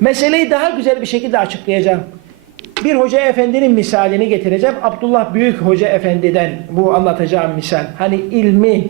Meseleyi daha güzel bir şekilde açıklayacağım. Bir hoca efendinin misalini getireceğim. Abdullah Büyük Hoca Efendi'den bu anlatacağım misal. Hani ilmi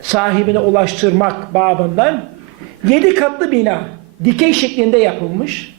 sahibine ulaştırmak babından yedi katlı bina dikey şeklinde yapılmış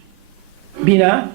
bina.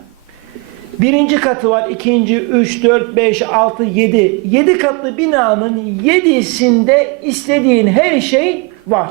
Birinci katı var, ikinci, üç, dört, beş, altı, yedi. Yedi katlı binanın yedisinde istediğin her şey var.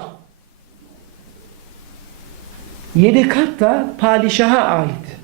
Yedi kat da padişaha ait.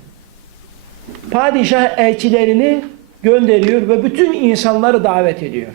Padişah elçilerini gönderiyor ve bütün insanları davet ediyor.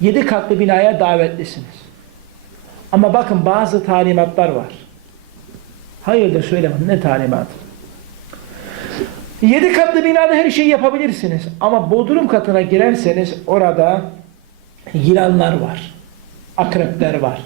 Yedi katlı binaya davetlisiniz. Ama bakın bazı talimatlar var. Hayırdır söylemem ne talimatı? Yedi katlı binada her şeyi yapabilirsiniz. Ama bodrum katına girerseniz orada yılanlar var. Akrepler var.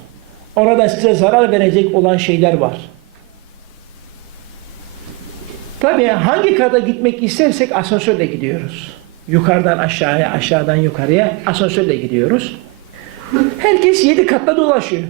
Orada size zarar verecek olan şeyler var. Tabii hangi kata gitmek istersek asansörle gidiyoruz. Yukarıdan aşağıya, aşağıdan yukarıya asansörle gidiyoruz. Herkes yedi katta dolaşıyor.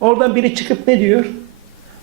Oradan biri çıkıp ne diyor?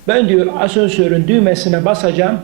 Ben diyor asansörün düğmesine basacağım.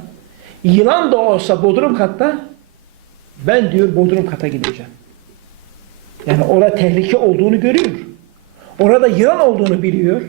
Yılan da olsa bodrum katta ben diyor bodrum kata gideceğim. Yani orada tehlike olduğunu görüyor. Orada yılan olduğunu biliyor.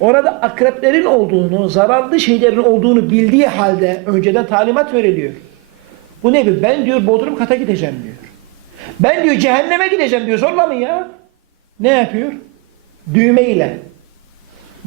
Orada akreplerin olduğunu, zararlı şeylerin olduğunu bildiği halde önceden talimat veriliyor. Bu ne bir? Ben diyor bodrum kata gideceğim diyor. Ben diyor cehenneme gideceğim diyor. Zorla mı ya? Ne yapıyor? Düğme ile.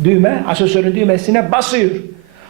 Düğme, asansörün düğmesine basıyor.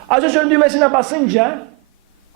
Asansörün düğmesine basınca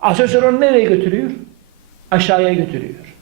asansör onu nereye götürüyor? Aşağıya götürüyor.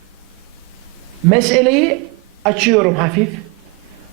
Meseleyi açıyorum hafif.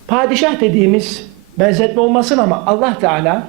Padişah dediğimiz benzetme olmasın ama Allah Teala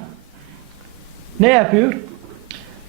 ne yapıyor?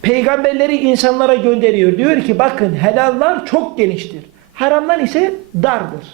Peygamberleri insanlara gönderiyor. Diyor ki bakın helallar çok geniştir. Haramlar ise dardır.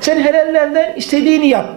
Sen helallerden istediğini yap.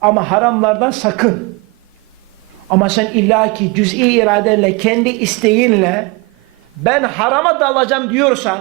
Ama haramlardan sakın. Ama sen illaki cüz'i iradenle, kendi isteğinle ben harama dalacağım diyorsan,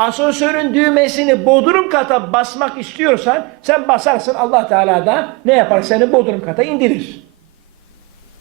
asansörün düğmesini bodrum kata basmak istiyorsan sen basarsın Allah Teala da ne yapar seni bodrum kata indirir.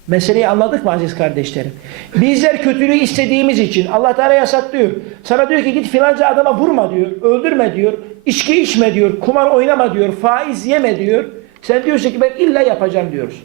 Meseleyi anladık mı aziz kardeşlerim? Bizler kötülüğü istediğimiz için Allah Teala yasaklıyor. Sana diyor ki git filanca adama vurma diyor, öldürme diyor, içki içme diyor, kumar oynama diyor, faiz yeme diyor. Sen diyorsun ki ben illa yapacağım diyorsun.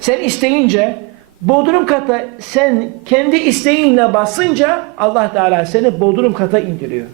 Sen isteyince bodrum kata sen kendi isteğinle basınca Allah Teala seni bodrum kata indiriyor.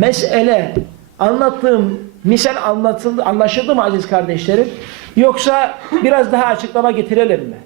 Mesele anlattığım misal anlatıldı, anlaşıldı mı aziz kardeşlerim? Yoksa biraz daha açıklama getirelim mi?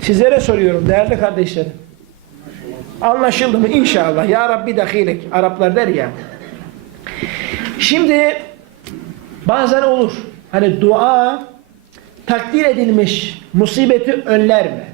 Sizlere soruyorum değerli kardeşlerim. Anlaşıldı mı? İnşallah. Ya Rabbi dahilik. Araplar der ya. Şimdi bazen olur. Hani dua takdir edilmiş musibeti önler mi?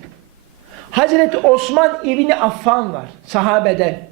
Hazreti Osman İbni Affan var sahabeden.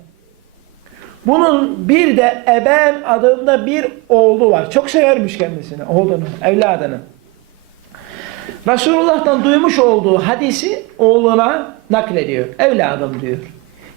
Bunun bir de Eben adında bir oğlu var. Çok severmiş kendisini, oğlunu, evladını. Resulullah'tan duymuş olduğu hadisi oğluna naklediyor. Evladım diyor.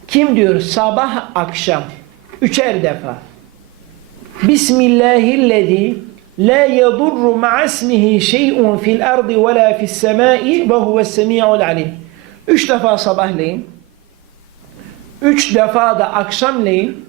Kim diyor sabah akşam üçer defa Bismillahillezî la yedurru ma'asmihi şey'un fil ardı ve la fis semai ve huves semi'ul alim. Üç defa sabahleyin, üç defa da akşamleyin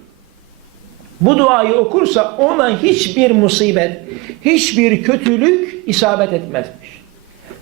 bu duayı okursa ona hiçbir musibet, hiçbir kötülük isabet etmezmiş.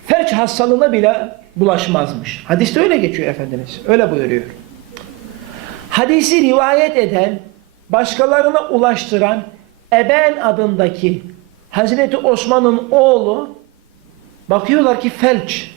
Felç hastalığına bile bulaşmazmış. Hadiste öyle geçiyor Efendimiz. Öyle buyuruyor. Hadisi rivayet eden, başkalarına ulaştıran Eben adındaki Hazreti Osman'ın oğlu bakıyorlar ki felç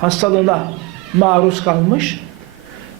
hastalığına maruz kalmış.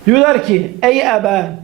Diyorlar ki ey Eben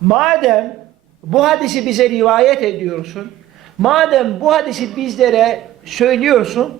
madem bu hadisi bize rivayet ediyorsun, madem bu hadisi bizlere söylüyorsun,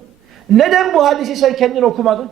neden bu hadisi sen kendin okumadın?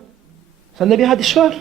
Sende bir hadis var.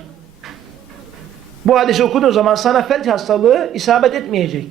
Bu hadisi okuduğun zaman sana felç hastalığı isabet etmeyecek.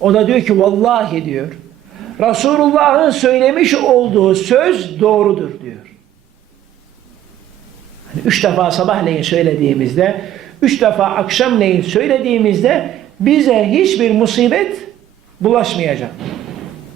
O da diyor ki vallahi diyor. Resulullah'ın söylemiş olduğu söz doğrudur diyor. Hani üç defa sabahleyin söylediğimizde, üç defa akşamleyin söylediğimizde bize hiçbir musibet bulaşmayacak.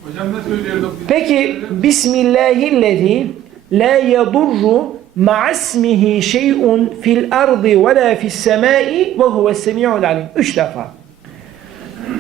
Hocam ne söylüyordu? Peki Bismillahillezî la yedurru ma'asmihi şey'un fil ardı ve la fis semai ve huves semi'ul alim. Üç defa.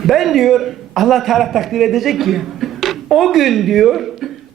Ben diyor Allah Teala takdir edecek ki o gün diyor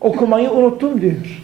okumayı unuttum diyor.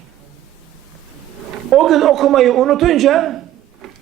O gün okumayı unutunca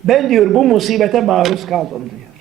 ben diyor bu musibete maruz kaldım diyor.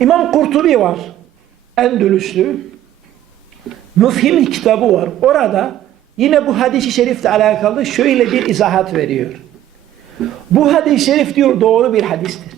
İmam Kurtubi var. Endülüslü. Müfhim kitabı var. Orada yine bu hadis-i şerifle alakalı şöyle bir izahat veriyor. Bu hadis-i şerif diyor doğru bir hadistir.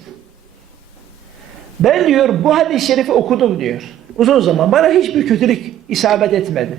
Ben diyor bu hadis-i şerifi okudum diyor. Uzun zaman bana hiçbir kötülük isabet etmedi.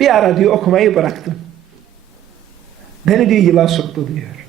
Bir ara diyor okumayı bıraktım. Beni diyor yılan soktu diyor.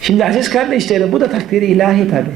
Şimdi aziz kardeşlerim bu da takdiri ilahi tabi.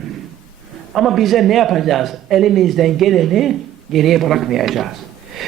Ama bize ne yapacağız? Elimizden geleni geriye bırakmayacağız.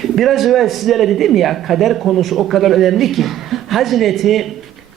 Biraz evvel sizlere dedim ya kader konusu o kadar önemli ki Hazreti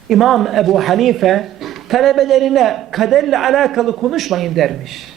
İmam Ebu Hanife talebelerine kaderle alakalı konuşmayın dermiş.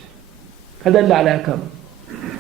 Kaderle alakalı.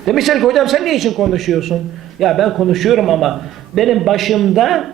Demişler ki hocam sen ne için konuşuyorsun? Ya ben konuşuyorum ama benim başımda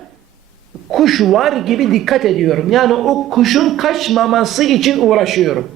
kuş var gibi dikkat ediyorum. Yani o kuşun kaçmaması için uğraşıyorum.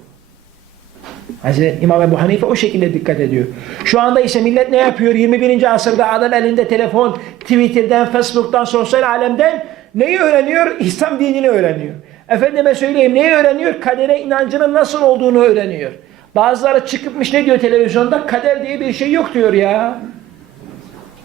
Hazreti İmam Ebu Hanife o şekilde dikkat ediyor. Şu anda ise millet ne yapıyor? 21. asırda adam elinde telefon, Twitter'dan, Facebook'tan, sosyal alemden neyi öğreniyor? İslam dinini öğreniyor. Efendime söyleyeyim neyi öğreniyor? Kadere inancının nasıl olduğunu öğreniyor. Bazıları çıkıpmış ne diyor televizyonda? Kader diye bir şey yok diyor ya.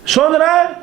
Sonra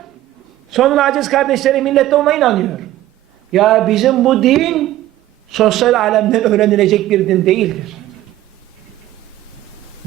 sonra aciz kardeşleri millet de ona inanıyor. Ya bizim bu din sosyal alemden öğrenilecek bir din değildir.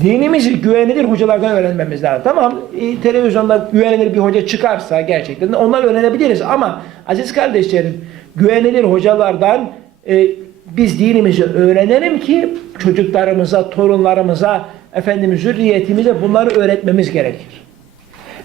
Dinimizi güvenilir hocalardan öğrenmemiz lazım. Tamam e, televizyonda güvenilir bir hoca çıkarsa gerçekten onlar öğrenebiliriz ama aziz kardeşlerim güvenilir hocalardan e, biz dinimizi öğrenelim ki çocuklarımıza, torunlarımıza, efendim zürriyetimize bunları öğretmemiz gerekir.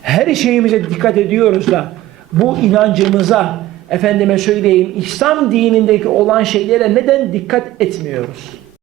Her şeyimize dikkat ediyoruz da bu inancımıza efendime söyleyeyim İslam dinindeki olan şeylere neden dikkat etmiyoruz?